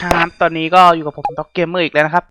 ครับ ตอนนี้ก็อยู่กับผมด็อกเกมเมอร์อีกแล้วนะครับ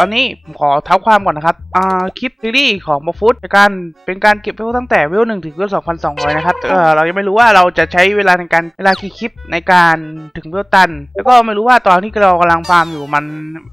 ตอนนี้ผมขอเท้าความก่อนนะครับอ่าคลิปซีรีส์ของบอฟุตเป็นการเป็นการเก็บเวลตั้งแต่เวลหนึ่งถึงเวลสองพันสองร้อยนะครับเออเรายังไม่รู้ว่าเราจะใช้เวลาในการเวลากี่คลิปในการถึงเวลตัน แล้วก็ไม่รู้ว่าตอนที่เรากำลังฟาร์มอยู่มัน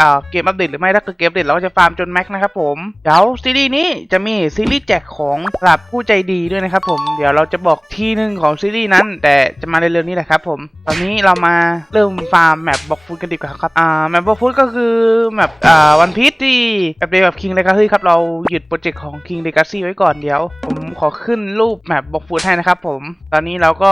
อ่าเกมอัปเดตหรือไม่ถ้าเกิดเกมอัปเดตเราก็จะฟาร์มจนแม็กนะครับผมเดี๋ยวซีรีส์นี้จะมีซีรีส์แจกของสำหรับผู้ใจดีด้วยนะครับผมเดี๋ยวเราจะบอกที่หนึ่งของซีรีส์นั้น แต่จะมาเร็วๆนี้แหละครับผมตอนนี้เรามาเริ่มฟาร์มแมปบอฟูดกันดีกว่าครับอ่าแมปบอฟูดก็คือแมปอ่าวันพีชที่แบบเดียวกับคิงเลกาซี่ครับ เราหยุดโปรเจกต์ของคิงเลกาซี่ไว้ก่อนเดี๋ยว ผมขอขึ้นรูปแมปบอกฟูดให้นะครับผม ตอนนี้เราก็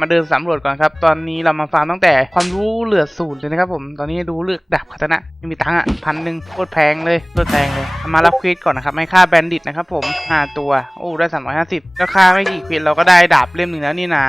มาเดินสำรวจก่อนครับ ตอนนี้เรามาฟาร์มตั้งแต่ความรู้เหลือศูนย์เลยนะครับผม ตอนนี้ดูเลือกดาบคาตนะไม่มีตังค์อะพันหนึ่งโคตรแพงเลยโคตรแพงเลยมารับควสก่อนนะครับให้ค่าแบนดิตนะครับผมห้าตัว โอ้ได้สามร้อยห้าสิบแล้วค่าไม่กี่ควสเราก็ได้ดาบเล่มหนึ่งแล้วนี่นา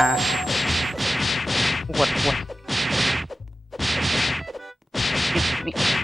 ปวดปวด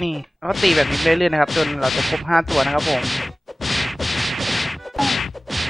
นี่แล้วก็ตีแบบนี้เรื่อยๆนะครับ จนเราจะครบห้าตัวนะครับผม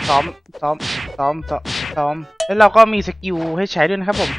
ซ้อมซ้อม ซ้อม ซ้อม ซ้อม แล้วเราก็มีสกิลให้ใช้ด้วยนะครับผม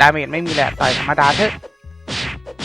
ดาเมจไม่มีแหละต่อยธรรมดาเถอะ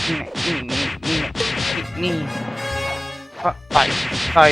นี่ไงนี่นี่นี่นี่นี่ก็ต่อยต่อย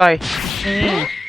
ต่อยนี่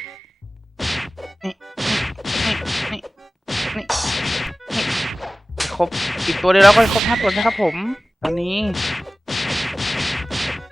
รบอีกตัวเดียวแล้วก็ครบห้าตัวนะครับผม ตอนนี้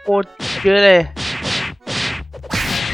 โคตรเยอะเลย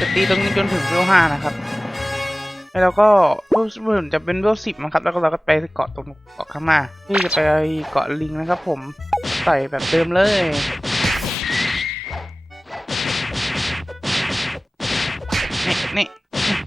จะตีตรงนี้จนถึงเวลห้านะครับ แล้วเราก็รู้สึกเหมือนจะเป็นเวลสิบมั้งครับ แล้วก็เราก็ไปเกาะตรงเกาะข้างหน้าที่จะไปเกาะลิงนะครับ ผมใส่แบบเดิมเลยนี่นี่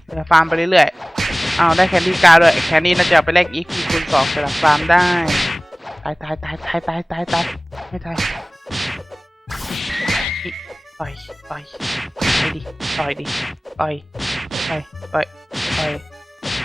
นี่จะฟาร์มไปเรื่อยๆ เอาได้แคนดี้การ์ด้วยแคนดี้น่าจะไปแลกอีกคูณสองสำหรับฟาร์มได้ตายตายตายตายตายตายตายไม่ตายนี่ต่อยต่อยต่อยดิต่อยดิต่อยต่อยต่อยต่อย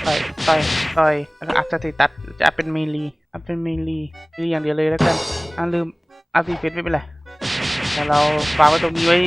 ต่อยต่อยต่อยแล้วก็อัพสเตตัสจะอัพเป็นเมลีอัพเป็นเมลีเมลีอย่างเดียวเลยแล้วกันอ่าลืมอัพดีเฟนไม่เป็นไรแต่เราฝากไว้ตรงนี้ไว้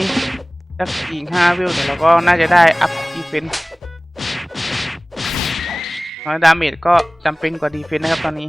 สักอีกห้าวิวเนี่ยวเราก็น่าจะได้อัพดีเฟน น้อยดาเมจก็จำเป็นกว่าดีเฟนนะครับตอนนี้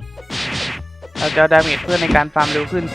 เราจะดาเมจเพื่อในการฟาร์มเร็วขึ้น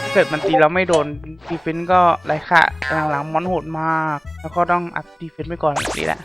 ถ้าเกิดมันตีเราไม่โดนดีเฟนต์ก็ไร้ค่ะหลังๆมอนโหดมาก แล้วก็ต้องอัพดีเฟนต์ไปก่อนนี่แหละ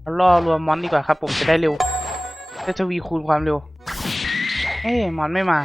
เราล่อรวมมอนดีกว่าครับ ผมจะได้เร็วจะทวีคูณความเร็ว เอ๊ะมอนไม่มา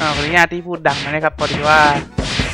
อ่าขออนุญาตที่พูดดังนะครับพอดีว่า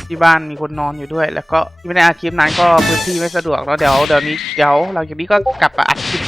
ที่บ้านมีคนนอนอยู่ด้วย แล้วก็ที่ไม่ได้อาคลิปนั้นก็พื้นที่ไม่สะดวกแล้วเดี๋ยวเดี๋ยวนี้เดี๋ยวเราจากนี้ก็กลับมาอัดคลิป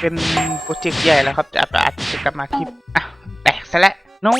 เป็นโปรเจกต์ใหญ่แล้วครับจะอัดจะกลับมาคลิปอะแตกซะแล้วโน่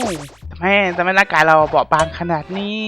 ทำไมทำไมร่างกายเราเบาบางขนาดนี้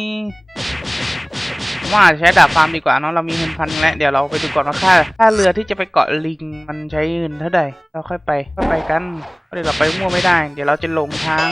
ว่าใช้ดาบฟาร์มดีกว่าเนาะเรามีเงินพันแล้วเดี๋ยวเราไปดูก่อนว่าค่าค่าเรือที่จะไปเกาะลิงมันใช้เงินเท่าไหร่เราค่อยไปค่อยไปกันเดี๋ยวเราไปมั่วไม่ได้ เดี๋ยวเราจะหลงทาง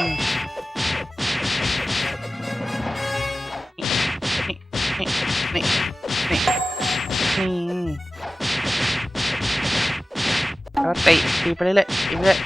แล้วตีตีไปเรื่อยๆตีไปเรื่อย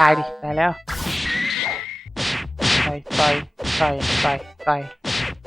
ตายดิตายแล้วต่อยต่อยต่อยต่อยต่อย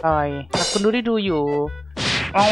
ต่อยถ้าคุณดูที่ดูอยู่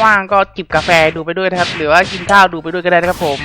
ว่างๆก็จิบกาแฟดูไปด้วยนะครับ หรือว่ากินข้าวดูไปด้วยก็ได้นะครับผม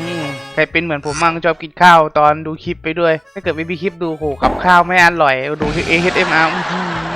นี่ใครเป็นเหมือนผมมั่งชอบกินข้าวตอนดูคลิปไปด้วย ถ้าเกิดไม่มีคลิปดูโหกับข้าวไม่อร่อย ดูที่ ASMR อื้อหือ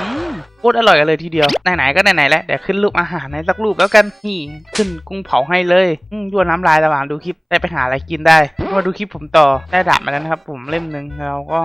โคตรอร่อยกันเลยทีเดียว ไหนๆก็ไหนๆแล้วเดี๋ยวขึ้นรูปอาหารในสักรูปแล้วกันนี่ขึ้นกุ้งเผาให้เลยอืมยั่วน้ำลายระหว่างดูคลิปได้ไปหาอะไรกินได้มาดูคลิปผมต่อได้ดาบมาแล้วนะครับ ผมเล่มหนึ่งเราก็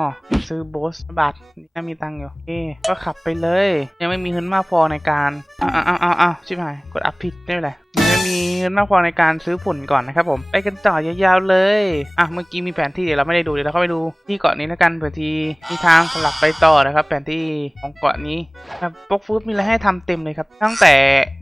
ซื้อโบสบาทนี่มีตังค์อยู่เอก็ขับไปเลย ยังไม่มีเงินมากพอในการอ้าวอ้าวอ้าวชิบหายกดอัพผิดไม่เป็นไรยังไมีเงินมากพอในการซื้อฝุ่นก่อนนะครับผมไปกันต่อยาวๆเลยอะเมื่อกี้มีแผนที่เดี๋ยวเราไม่ได้ดูเดี๋ยวเราเข้าไปดูที่เกาะนี้แล้วกันเผื่อทีมีทางสลับไปต่อนะครับแผนที่ของเกาะนี้ครับปกฟูดมีอะไรให้ทำเต็มเลยครับ ตั้งแต่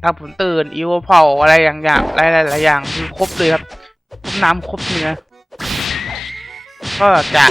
ทำผลตื่นอีโวเผาอะไรอย่างอย่างหลายๆอย่างคือครบเลยครับครบน้ำครบเนื้อก็จะ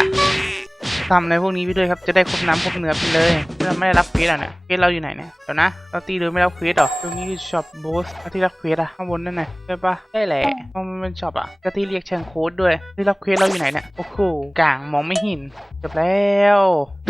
ทำอะไรพวกนี้ไปด้วยครับ จะได้ครบน้ำครบเนื้อไปเลย เราไม่ได้รับเควสอะเนี่ยเควสเราอยู่ไหนเนี่ย เดี๋ยวนะ เราตีโดยไม่รับเควสหรอ ตรงนี้คือช็อปโบสที่รับเควสอะข้างบนนั่นไงใช่ปะได้แหละเพราะมันเป็นช็อปอะก็ที่เรียกเชิงโค้ดด้วย ที่รับเควสเราอยู่ไหนเนี่ย โอ้โหกลางมองไม่เห็นจบแล้ว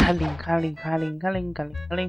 คาลิงคาลิงคาลิงคาลิงคาลิงคาลิง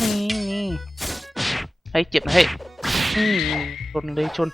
นี่นี่เฮ้ยเจ็บนะเฮ้ยชนเลยชน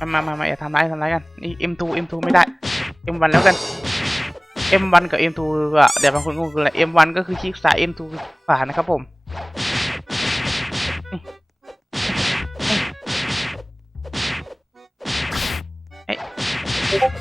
มามามามาอย่าทำร้ายทำร้ายกันนี่ M2 M2 ไม่ได้ M1 แล้วกัน M1 กับ M2 อะเดี๋ยวบางคนงงคืออะไร M1 ก็คือคลิกซ้าย M2 คือขวานะครับผมเอ้ย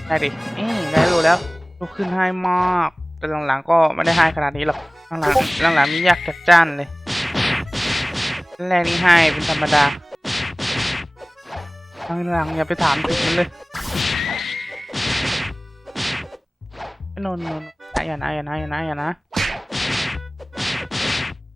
ได้ดินี่ได้รู้แล้วลุกขึ้นให้มาก แต่หลังๆก็ไม่ได้ให้ขนาดนี้หรอก หลังๆหลังๆนี่ยากจัดจ้านเลย แรกนี่ให้เป็นธรรมดาหลังๆอย่าไปถามถึงมันเลย นนนนอย่านะอย่านะอย่านะอย่านะ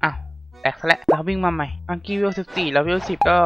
อ้าวแตกซะแล้วเราวิ่งมาใหม่อังกี้วิวสิบสี่แล้ววิวสิบก็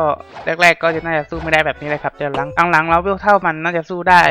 แรก ๆ ก็จะน่าจะสู้ไม่ได้แบบนี้เลยครับแต่หลังหลังเราวิวเท่ามันน่าจะสู้ได้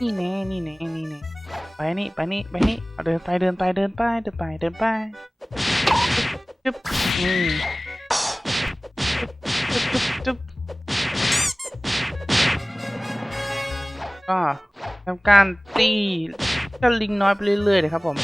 นี่นี่แน่นี่แน่นี่แน่ไปนี่ไปนี่ไปนี่เดินไปเดินไปเดินไปเดินไปเดินไปจุ๊บอืม จุ๊บจุ๊บจุ๊บก็ทำการตีเจ้าลิงน้อยไปเรื่อยๆเลยครับผม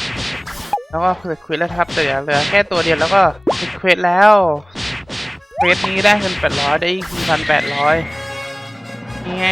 แล้วก็เสร็จเควสแล้วครับแต่เหลือเหลือแค่ตัวเดียวแล้วก็เสร็จเควสแล้วเควสนี้ได้เงินแปดร้อยได้อีกพันแปดร้อยนี่ไง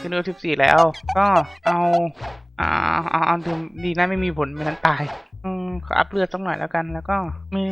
ขึ้นดูสิบสี่แล้ว ก็เอาอ่าเอาเอาดูดีนะไม่มีผลไม่นั้นตาย อืมขออัพเลือดสักหน่อยแล้วกัน แล้วก็มี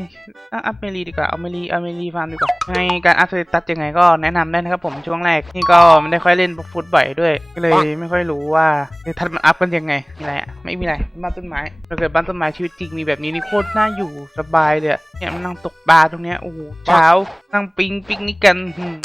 อัพเมลีดีกว่า เอาเมลีเอาเมลีฟาร์มดีกว่าในการอัพสเตตัสยังไงก็แนะนำได้นะครับผมช่วงแรก นี่ก็ไม่ได้ค่อยเล่นฟุตบ่อยด้วย ก็เลยไม่ค่อยรู้ว่าสเตตัสมันอัพกันยังไงมีอะไรอะไม่มีอะไรบ้านต้นไม้ถ้าเกิดบ้านต้นไม้ชีวิตจริงมีแบบนี้นี่โคตรน่าอยู่สบายเลยเนี่ยมันนั่งตกปลาตรงเนี้ยโอ้โหเช้านั่งปิงปิกนิกกันอืม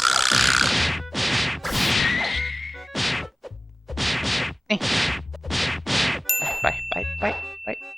นี่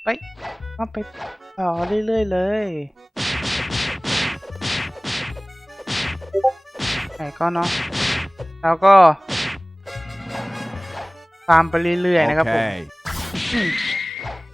ไปไปไปเอาไปต่อเรื่อยๆเลยไหนก็เนาะแล้วก็ฟาร์มไปเรื่อยๆนะครับผม Okay. อืม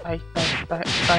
ไปไปไปไป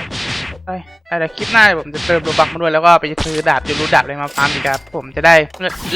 ไปแต่เดี๋ยวคลิปหน้าเดี๋ยวผมจะเติมโลบักมาด้วยแล้วก็ไปซื้อดาบจะรู้ดาบอะไรมาฟาร์มดีครับผมจะได้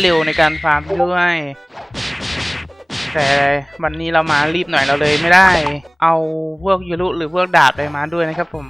เร็วในการฟาร์มด้วย แต่วันนี้เรามารีบหน่อยเราเลยไม่ได้ เอาพวกยูรุหรือพวกดาบอะไรมาด้วยนะครับผม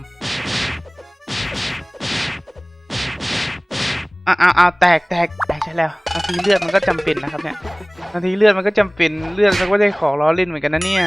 อ้าวอ้าวอ้าแตกแตกแตกใช่แล้วนาทีเลือดมันก็จำเป็นนะครับเนี่ยนาทีเลือดมันก็จำเป็นเลือดมันก็ได้ของล้อเล่นเหมือนกันนะเนี่ย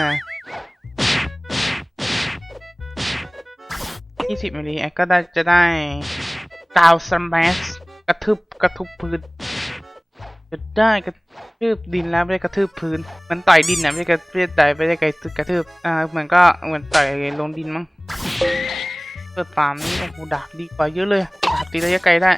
ยี่สิบมิลลิแอคก็ได้จะได้กาวสมัสกระทืบกระทุบพื้น จะได้กระทืบดินแล้วไม่ได้กระทืบพื้น มันต่อยดินนะไม่ได้กระไม่ได้ต่อยไม่ได้กระทืบอ่าเหมือนก็เหมือนต่อยลงดินมั้งเปิดฟาร์มนี่โอ้โหดาบดีกว่าเยอะเลยดาบตีระยะไกลได้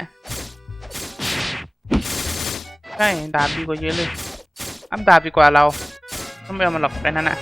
ใช่ดาบดีกว่าเยอะเลยอัพดาบดีกว่าเราต้องไม่เอามันหรอกไปนั่นน่ะ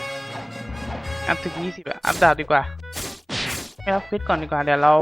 อัพถึงยี่สิบอะอัพดาบดีกว่า ไม่รับเควสก่อนดีกว่าเดี๋ยวเรา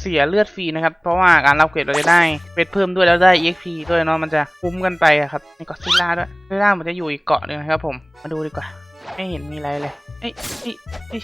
เสียเลือดฟรีนะครับ เพราะว่าการรับเควสเราจะได้เควสเพิ่มด้วยแล้วได้ EXP ด้วยเนาะมันจะคุ้มกันไปครับในเกาะซิล่าด้วยซิล่ามันจะอยู่อีกเกาะหนึงนะครับผมมาดูดีกว่าไม่เห็นมีอะไรเลยเอ้ยเอ้ยเอ้ย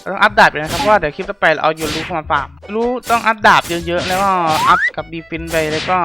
เราต้องอัพดาบเลยนะครับเพราะว่าเดี๋ยวคลิปต่อไปเราเอายูรูเข้ามาฟาร์มรู้ต้องอัพดาบเยอะๆแล้วก็อัพกับดีฟินไปแล้วก็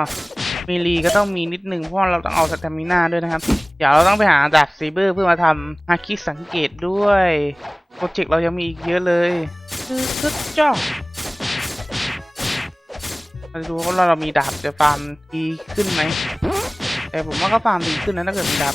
มีรีก็ต้องมีนิดนึงเพราะเราต้องเอาสเตมิน่าด้วยนะครับ เดี๋ยวเราต้องไปหาดาบซีเบอร์เพื่อมาทำฮาคิสังเกตด้วย โปรเจกต์เรายังมีอีกเยอะเลย คือสุดจ้อมาดูว่าเรามีดาบจะฟาร์มดีขึ้นไหม แต่ผมว่าก็ฟาร์มดีขึ้นนะถ้าเกิดมีดาบ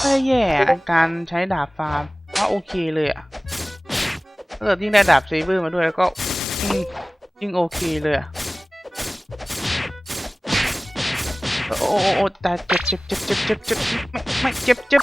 ไม่แย่การใช้ดาบฟาร์มว่าโอเคเลยอะถ้าเกิดยิ่งได้ดาบซีเบอร์มาด้วยแล้วก็ยิ่งยิ่งโอเคเลยอะโอ้โอ้โอ้ตายเจ็บเจ็บเจ็บเจ็บเจ็บเจ็บไม่ไม่เจ็บเจ็บ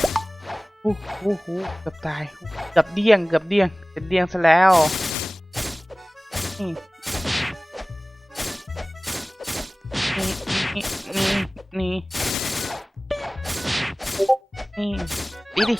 โอ้โหเกือบตายเกือบเดี้ยงเกือบเดี้ยงจะเดี้ยงซะแล้ว นี่นี่นี่นี่นี่ดีดิ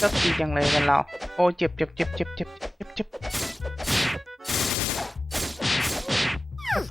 ก็ดีจังเลยกันเรา โอ้เจ็บเจ็บเจ็บเจ็บเจ็บเจ็บเจ็บ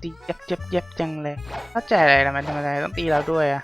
ตีเจ็บเจ็บเจ็บจังเลยเข้าใจอะไรละมันทำอะไรต้องตีเราด้วยอะ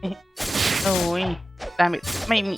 เอ๊ะโอ้ยดาเมจไม่มี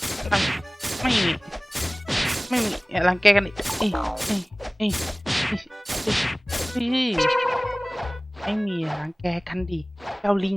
ไม่มีไม่มีอย่ารังแกกันอีก เอ้ยไม่มีหางแกกันดิ เจ้าลิง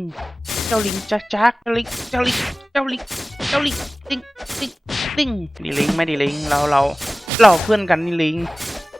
เจ้าลิงจ้าจ้าเจ้าลิง เจ้าลิง เจ้าลิง เจ้าลิง ติงติงติงดีลิงไม่ดีลิง เราเราเราเพื่อนกันนี่ลิง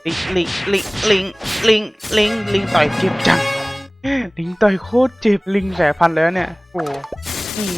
ลิงลิงลิงลิงลิงลิงลิงต่อยเจ็บจัง ลิงต่อยโคตรเจ็บลิงแสบพันแล้วเนี่ย โอ้นี่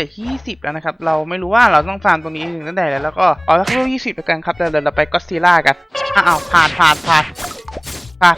จ็ดยี่สิบแล้วนะครับ เราไม่รู้ว่าเราต้องฟาร์มตรงนี้ถึงตั้งแต่ไหนแล้วก็เอาเลเวลยี่สิบแล้วกันครับเดี๋ยวเราไปก็ซิลล่ากันอ้าวผ่านผ่านผ่านผ่าน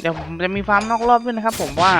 เดี๋ยวผมจะมีฟาร์มนอกรอบด้วยนะครับ ผมว่า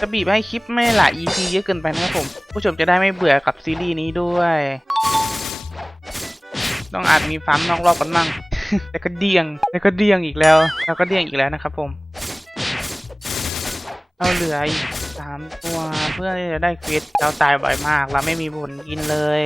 จะบีบให้คลิปไม่หลาย EP เยอะเกินไปนะครับผม ผู้ชมจะได้ไม่เบื่อกับซีรีส์นี้ด้วย ต้องอาจมีฟาร์มนอกรอบกันมั่งแต่ก็เดียงแต่ก็เดียงอีกแล้ว แล้วก็เดียงอีกแล้วนะครับผม เราเหลืออีกสามตัวเพื่อที่จะได้เควสเราตายบ่อยมาก เราไม่มีผลกินเลย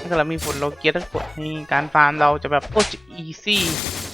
ถ้าเกิดเรามีผลโลเกียทั้งหมดนี่การฟาร์มเราจะแบบโคตรอีซี่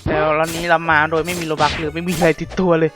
แต่รอบนี้เรามาโดยไม่มีโลบักหรือไม่มีอะไรติดตัวเลย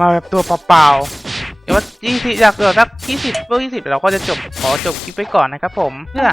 มาแบบตัวเปล่าๆเดี๋ยวว่ายี่สิบอยากเกิดสักยี่สิบเพื่อยี่สิบเราก็จะจบขอจบคลิปไว้ก่อนนะครับผมเพื่อ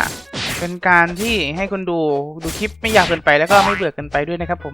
เป็นการที่ให้คนดูดูคลิปไม่ยาวเกินไปแล้วก็ไม่เบื่อเกินไปด้วยนะครับผม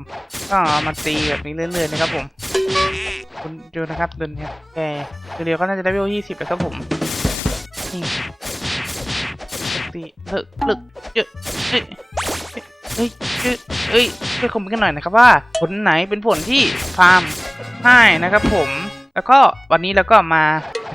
ก็มาตีแบบนี้เรื่อยๆนะครับผม คุณดูนะครับเดินเนี่ยแกเดียวก็น่าจะได้เวลยี่สิบแล้วครับผมนี่ตีเลิกเลิกเยอะเฮ้ยเอ้ยเอ้ยเฮ้ยช่วยคอมเมนต์กันหน่อยนะครับว่าผลไหนเป็นผลที่ฟาร์มให้นะครับผม แล้วก็วันนี้เราก็มา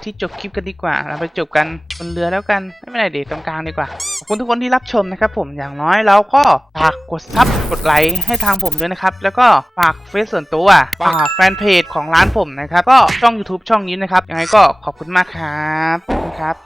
ที่จบคลิปกันดีกว่า เราไปจบกันบนเรือแล้วกัน ไม่เป็นไรเดี๋ยวตรงกลางดีกว่า ขอบคุณทุกคนที่รับชมนะครับผม อย่างน้อยเราก็ฝากกดซับ กดไลค์ให้ทางผมด้วยนะครับ แล้วก็ฝากเฟซส่วนตัวฝากแฟนเพจของร้านผมนะครับ ก็ช่อง YouTube ช่องนี้นะครับ ยังไงก็ขอบคุณมากครับขอบคุณครับ